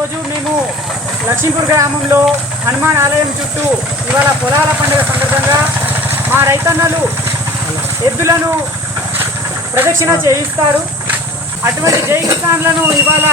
ఈరోజు మేము లక్ష్మీపూర్ గ్రామంలో హనుమాన్ ఆలయం చుట్టూ ఇవాళ పొలాల పండుగ సందర్భంగా మా రైతన్నలు ఎద్దులను ప్రదక్షిణ చేయిస్తారు. అటువంటి జై కిసాన్లను ఇవాళ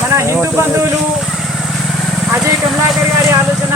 మన హిందూ బంధువులు అజయ్ కమలాకర్ గారి ఆలోచన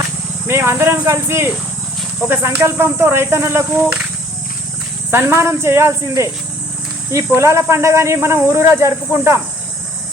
మేమందరం కలిసి ఒక సంకల్పంతో రైతన్నులకు సన్మానం చేయాల్సిందే. ఈ పొలాల పండగని మనం ఊరూరా జరుపుకుంటాం.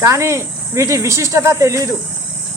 కానీ వీటి విశిష్టత తెలియదు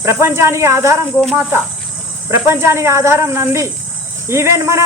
ప్రపంచానికి ఆధారం గోమాత ప్రపంచానికి ఆధారం నంది. ఈవెన్ మన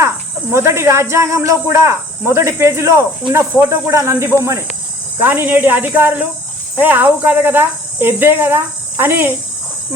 మొదటి రాజ్యాంగంలో కూడా మొదటి పేజీలో ఉన్న ఫోటో కూడా నంది బొమ్మనే. కానీ నేటి అధికారులు ఏ ఆవు కాదు కదా ఎద్దే కదా అని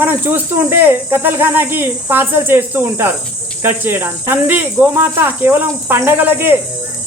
మనం చూస్తూ ఉంటే కతల్ఖానాకి పార్సల్ చేస్తూ ఉంటారు. కట్ చేయడానికి. నంది గోమాత కేవలం పండగలకే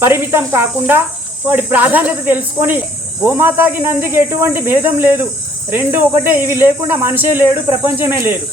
పరిమితం కాకుండా వాడి ప్రాధాన్యత తెలుసుకొని గోమాతకి నందికి ఎటువంటి భేదం లేదు. రెండు ఒకటే ఇవి లేకుండా మనిషే లేడు ప్రపంచమే లేదు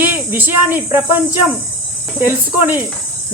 ఈ విషయాన్ని ప్రపంచం తెలుసుకొని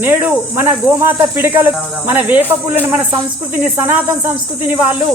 నేడు మన గోమాత పిడకలు మన వేప పుల్లని మన సంస్కృతిని సనాతన సంస్కృతిని వాళ్ళు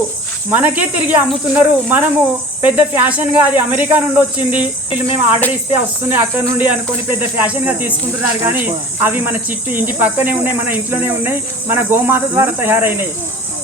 మనకే తిరిగి అమ్ముతున్నారు. మనము పెద్ద ఫ్యాషన్గా అది అమెరికా నుండి వచ్చింది. వీళ్ళు మేము ఆర్డర్ ఇస్తే వస్తున్నాయి అక్కడ నుండి అనుకొని పెద్ద ఫ్యాషన్గా తీసుకుంటున్నారు కానీ అవి మన చిట్టు ఇంటి పక్కనే ఉన్నాయి మన ఇంట్లోనే ఉన్నాయి మన గోమాత ద్వారా తయారైనాయి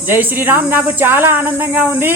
జై శ్రీరామ్ నాకు చాలా ఆనందంగా ఉంది.